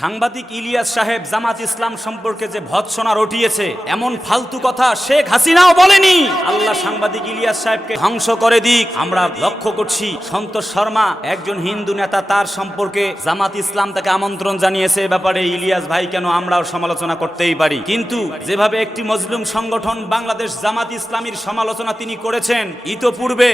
সাংবাদিক ইলিয়াস সাহেব জামাত ইসলাম সম্পর্কে যে ভৎসনা রটিয়েছে, এমন ফালতু কথা শেখ হাসিনাও বলেনি। আল্লাহ সাংবাদিক ইলিয়াস সাহেবকে ধ্বংস করে দিক। আমরা লক্ষ্য করছি, সন্তোষ শর্মা, একজন হিন্দু নেতা, তার সম্পর্কে জামাত ইসলাম তাকে আমন্ত্রণ জানিয়েছে। ব্যাপারে ইলিয়াস ভাই কেন আমরাও সমালোচনা করতেই পারি? কিন্তু যেভাবে একটি মজলুম সংগঠন বাংলাদেশ জামাত ইসলামীর সমালোচনা তিনি করেছেন, ইতোপূর্বে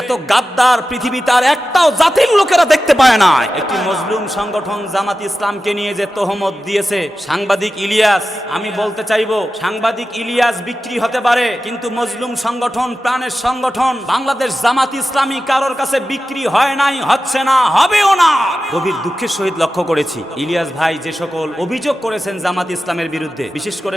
এত গাদ্দার পৃথিবী তার একটাও জাতির লোকেরা দেখতে পায় না একটি মজলুম সংগঠন জামাত ইসলামকে নিয়ে যে তোহমত দিয়েছে, সাংবাদিক ইলিয়াস, আমি বলতে চাইব, সাংবাদিক ইলিয়াস বিক্রি হতে পারে, কিন্তু মজলুম সংগঠন প্রাণের সংগঠন, বাংলাদেশ জামাত ইসলামী কারোর কাছে বিক্রি হয় নাই, হচ্ছে না, হবেও না। গভীর দুঃখের সহিত লক্ষ্য করেছি। ইলিয়াস ভাই যে সকল অভিযোগ করেছেন জামাত ইসলামের বিরুদ্ধে, বিশেষ করে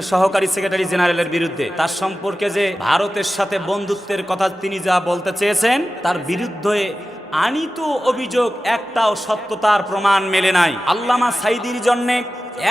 সহকারী সেক্রেটারি জেনারেলের বিরুদ্ধে, তার সম্পর্কে যে ভারতের সাথে বন্ধুত্বের কথা তিনি যা বলতে চেয়েছেন তার বিরুদ্ধে আনিত অভিযোগ একটাও সত্যতার প্রমাণ মেলে নাই। আল্লামা সাইদির জন্যে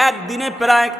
একদিনে প্রায়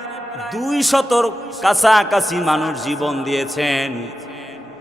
দুই শতর কাছাকাছি মানুষ জীবন দিয়েছেন।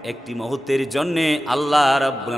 একটি মুহূর্তের জন্যে আল্লাহ রাব্বুল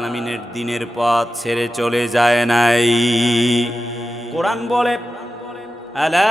দিনের পথ ছেড়ে চলে যায় নাই। কোরআন বলে, আলা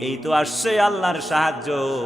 এই তো আসছে আল্লাহর সাহায্য।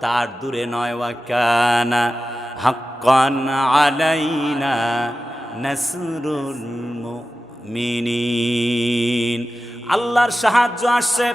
তার দূরে নয় ওয়াকানা হাক্কান আলাইনা নাসরুল মুমিনিন। আল্লাহর সাহায্য আসছে।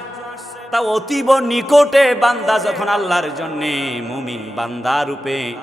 তা অতীব নিকটে বান্দা যখন আল্লাহর জন্যে মুমিন বান্দা রূপে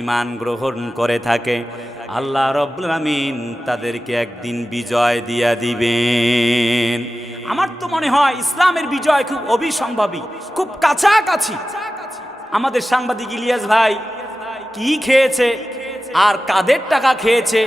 ইমান গ্রহণ করে থাকে। আল্লাহ রব্বুল আমিন তাদেরকে একদিন বিজয় দিয়া দিবেন। আমার তো মনে হয় ইসলামের বিজয় খুব অবিসম্ভাবী, খুব কাছাকাছি। আমাদের সাংবাদিক ইলিয়াস ভাই কি খেয়েছে, আর কাদের টাকা খেয়েছে,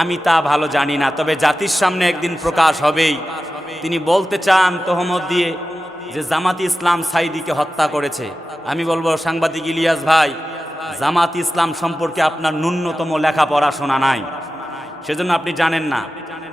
আমি তা ভালো জানি না, তবে জাতির সামনে একদিন প্রকাশ হবেই। তিনি বলতে চান তহমত দিয়ে যে জামাতি ইসলাম সাইদিকে হত্যা করেছে। আমি বলব সাংবাদিক ইলিয়াস ভাই জামাত ইসলাম সম্পর্কে আপনার ন্যূনতম লেখাপড়া শোনা নাই। সেজন্য আপনি জানেন না।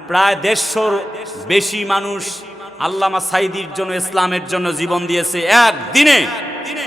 প্রায় দেড়শোর বেশি মানুষ আল্লামা সাইদির জন্য, ইসলামের জন্য জীবন দিয়েছে। একদিনে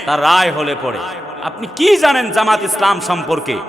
তার রায় হলে পড়ে। আপনি কি জানেন জামাত ইসলাম সম্পর্কে?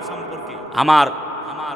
আমার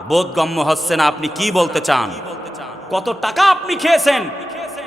বোধগম্য হচ্ছে না, আপনি কি বলতে চান? কত টাকা আপনি খেয়েছেন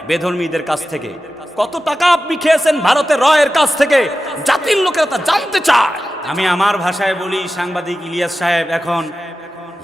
বেধর্মীদের কাছ থেকে? কত টাকা আপনি খেয়েছেন ভারতের রয়ের কাছ থেকে? জাতির লোকেরা তা জানতে চায়। আমি আমার ভাষায় বলি, সাংবাদিক ইলিয়াস সাহেব এখন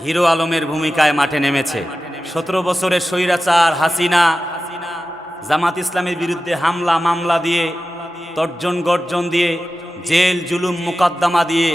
হিরো আলমের ভূমিকায় মাঠে নেমেছে। সতেরো বছরের স্বৈরাচার হাসিনা, জামাত ইসলামের বিরুদ্ধে হামলা, মামলা দিয়ে, তর্জন গর্জন দিয়ে, জেল, জুলুম, মোকদ্দমা দিয়ে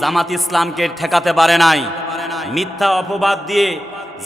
জামাত ইসলামকে ঠেকাতে পারে নাই। মিথ্যা অপবাদ দিয়ে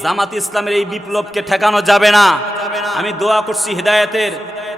জামাত ইসলামের এই বিপ্লবকে ঠেকানো যাবে না। আমি দোয়া করছি হেদায়েতের,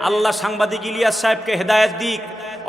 আল্লাহ সাংবাদিক ইলিয়াস সাহেবকে হেদায়েত দিক,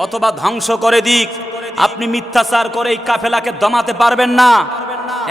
অথবা ধ্বংস করে দিক। আপনি মিথ্যাচার করে এই কাফেলাকে দমাতে পারবেন না।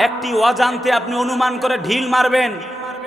একটি অজান্তে আপনি অনুমান করে ঢিল মারবেন।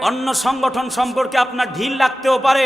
অন্য সংগঠন সম্পর্কে আপনার ঢিল লাগতেও পারে,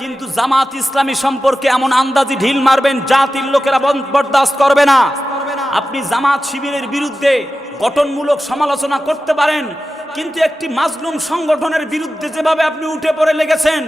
কিন্তু জামাত ইসলামী সম্পর্কে এমন আন্দাজি ঢিল মারবেন, জাতির লোকেরা বরদাস্ত করবে না। আপনি জামাত শিবিরের বিরুদ্ধে গঠনমূলক সমালোচনা করতে পারেন কিন্তু একটি মাজলুম সংগঠনের বিরুদ্ধে যেভাবে আপনি উঠে পড়ে লেগেছেন,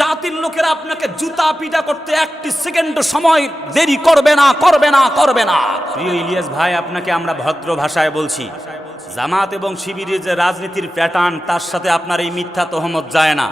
জাতির লোকেরা আপনাকে জুতা পিটা করতে একটি সেকেন্ড সময় দেরি করবে না করবে না করবে না। প্রিয় ইলিয়াস ভাই, আপনাকে আমরা ভদ্র ভাষায় বলছি, জামাত এবং শিবিরের যে রাজনীতির প্যাটার্ন তার সাথে আপনার এই মিথ্যা তহমত যায় না।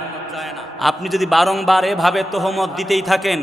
আপনি যদি বারংবার এভাবে তহমত দিতেই থাকেন,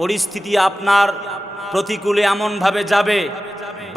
পরিস্থিতি আপনার প্রতিকূলে এমনভাবে যাবে।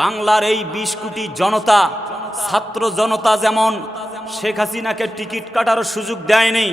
বাংলার এই বিশ কোটি জনতা, ছাত্র জনতা যেমন শেখ হাসিনাকে টিকিট কাটারও সুযোগ দেয়নি।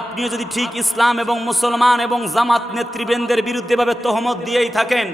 আপনিও যদি ঠিক ইসলাম এবং মুসলমান এবং জামাত নেতৃবৃন্দের বিরুদ্ধে ভাবে তহমত দিয়েই থাকেন,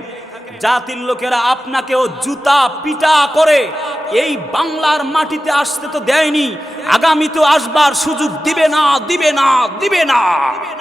জাতির লোকেরা আপনাকেও জুতা পিটা করে এই বাংলার মাটিতে আসতে তো দেয়নি। আগামীতেও আসবার সুযোগ দিবে না দিবে না দিবে না।